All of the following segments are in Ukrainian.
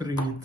Привіт!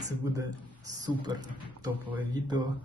Це буде супер топове відео.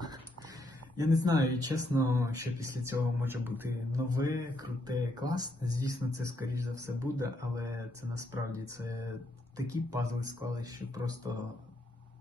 Я не знаю, чесно, що після цього може бути нове, круте, класне. Звісно, це скоріш за все буде, але це насправді це такі пазли склали, що просто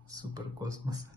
супер космос.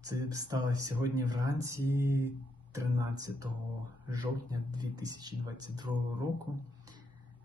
Це сталося сьогодні вранці 13 жовтня 2022 року.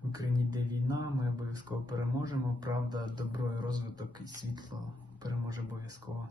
В Україні йде війна, ми обов'язково переможемо. Правда, добро і розвиток і світло переможе обов'язково.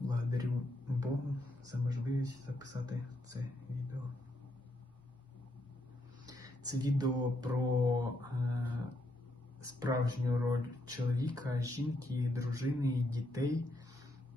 Благодарю Богу за можливість записати це відео. Це відео про е, справжню роль чоловіка, жінки, дружини, дітей.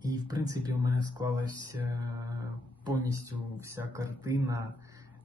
І, в принципі, у мене склалася е, повністю вся картина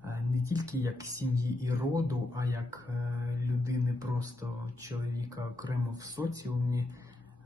не тільки як сім'ї і роду, а як е, людини, просто чоловіка окремо в соціумі.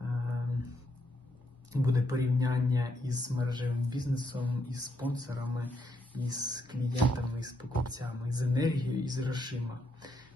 Е, Буде порівняння із мережевим бізнесом, із спонсорами, із клієнтами, із покупцями, з енергією і з грошима.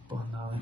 Погнали.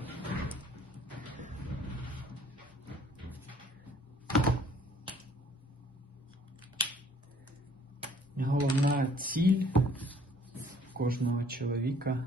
Головна ціль кожного чоловіка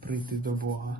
прийти до Бога.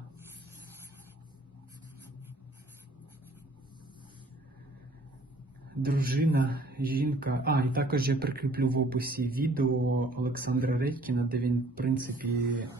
Дружина, жінка. А, і також я прикріплю в описі відео Олександра Редькіна, де він, в принципі,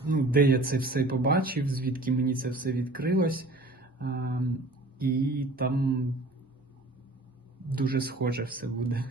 ну, де я це все побачив, звідки мені це все відкрилось. Ем, і там дуже схоже все буде.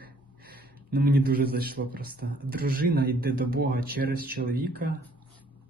Ну, мені дуже зайшло просто. Дружина йде до Бога через чоловіка,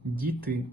діти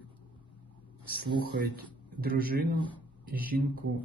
слухають дружину, жінку,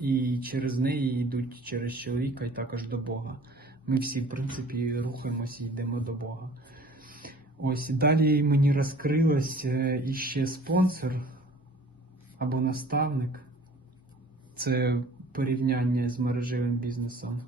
і через неї йдуть через чоловіка і також до Бога. Ми всі, в принципі, рухаємося і йдемо до Бога. Ось далі мені розкрилось е, іще спонсор або наставник. Це порівняння з мережевим бізнесом.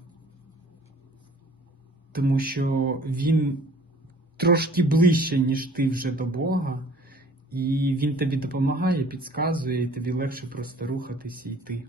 Тому що він трошки ближче, ніж ти вже до Бога, і він тобі допомагає, підказує, і тобі легше просто рухатись і йти.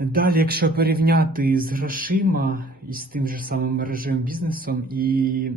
Далі, якщо порівняти з грошима і з тим же самим мережевим бізнесом, і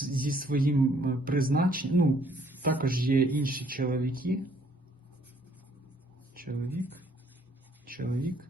зі своїм е, призначенням, ну, також є інші чоловіки. Чоловік, чоловік,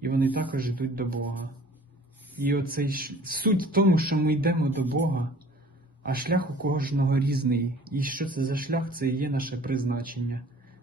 і вони також йдуть до Бога. І оцей суть в тому, що ми йдемо до Бога, а шлях у кожного різний. І що це за шлях? Це і є наше призначення.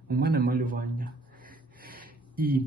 У мене малювання. І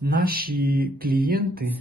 наші клієнти,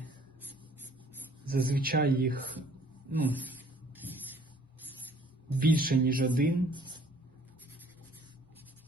зазвичай їх ну, більше, ніж один.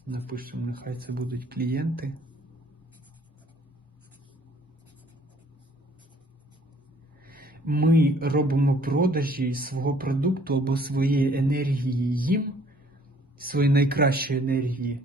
Напишемо, нехай це будуть клієнти. Ми робимо продажі свого продукту або своєї енергії їм, своєї найкращої енергії.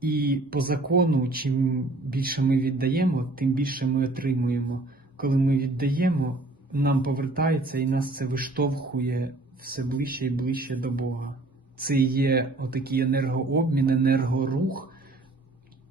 І по закону, чим більше ми віддаємо, тим більше ми отримуємо. Коли ми віддаємо, нам повертається і нас це виштовхує все ближче і ближче до Бога. Це є отакий енергообмін, енергорух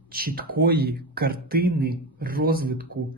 чіткої картини розвитку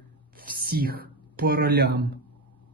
всіх по ролям.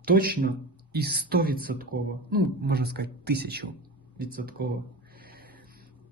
Точно і стовідсотково, ну, можна сказати, тисячу відсотково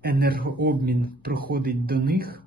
енергообмін проходить до них,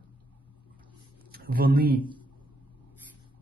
вони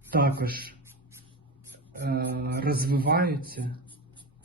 також е, розвиваються,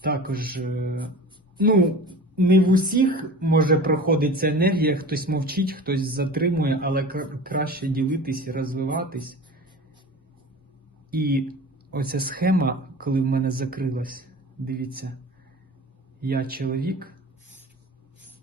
також, е, ну, не в усіх може проходить ця енергія, хтось мовчить, хтось затримує, але краще ділитись і розвиватись. І оця схема, коли в мене закрилась, дивіться, я чоловік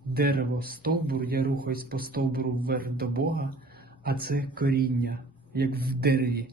дерево, стовбур, я рухаюсь по стовбуру вверх до Бога, а це коріння, як в дереві.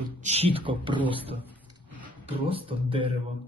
От чітко просто, просто дерево.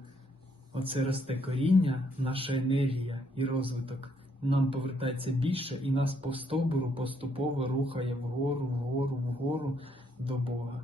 Оце росте коріння, наша енергія і розвиток. Нам повертається більше, і нас по стовбуру поступово рухає вгору, вгору, вгору до Бога.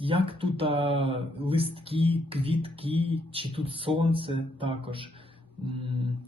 Як тут а, листки, квітки, чи тут сонце також.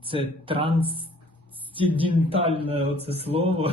Це трансцендентальне оце слово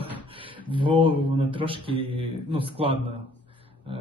в голову, воно трошки ну, складно е,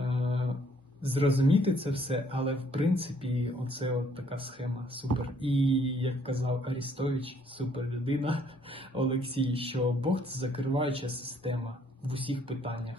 зрозуміти це все, але в принципі, оце от така схема супер. І як казав Арістович, супер людина Олексій, що Бог це закриваюча система в усіх питаннях,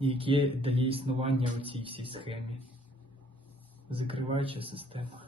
яке дає існування у цій всій схемі. Закриваюча система.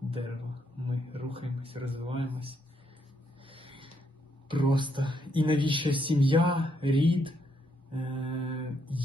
Дерево. Ми рухаємось, розвиваємось. Просто. І навіщо сім'я, рід? Е,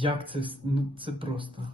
як це? Ну, це просто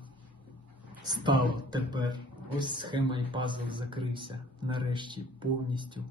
стало тепер. Ось схема і пазл закрився. Нарешті повністю,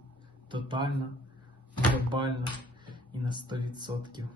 тотально, глобально і на 100%.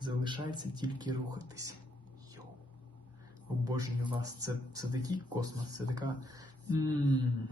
Залишається тільки рухатись. Йоу. Обожнюю вас. Це, це такий космос, це така. м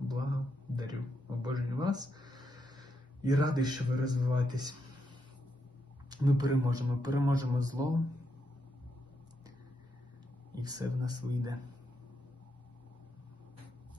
Благодарю. Обожнюю вас. І радий, що ви розвиваєтесь. Ми переможемо, переможемо зло. І все в нас вийде.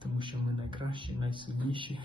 Тому що ми найкращі, найсильніші.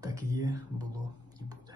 Так і є, було і буде.